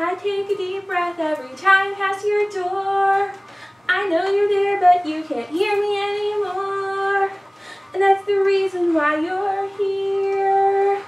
I take a deep breath every time I pass your door. I know you're there, but you can't hear me anymore. And that's the reason why you're here.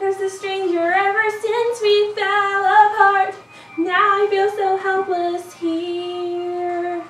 There's a stranger ever since we fell apart. Now I feel so helpless here.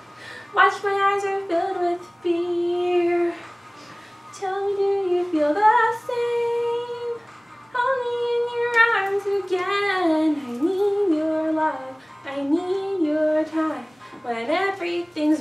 Watch my eyes are filled with fear. Tell me, do you feel the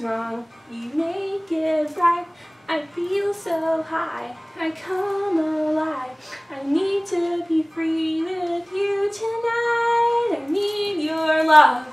wrong, you make it right. I feel so high. I come alive. I need to be free with you tonight. I need your love.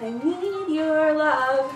I need your love.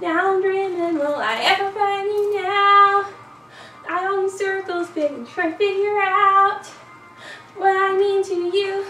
Now I'm dreaming, will I ever trying to figure out what I mean to you.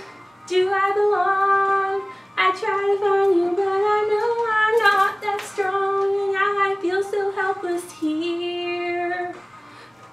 Do I belong? I try to find you, but I know I'm not that strong. And now I feel so helpless here.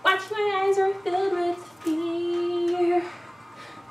Watch my eyes are filled with fear.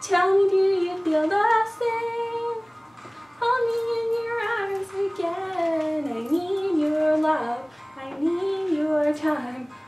Tell me, do you feel the same? Hold me in your arms again. I need your love. I need your time.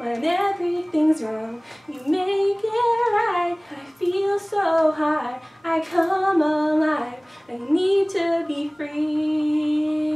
when everything's wrong. You make it right. I feel so high. I come alive. I need to be free.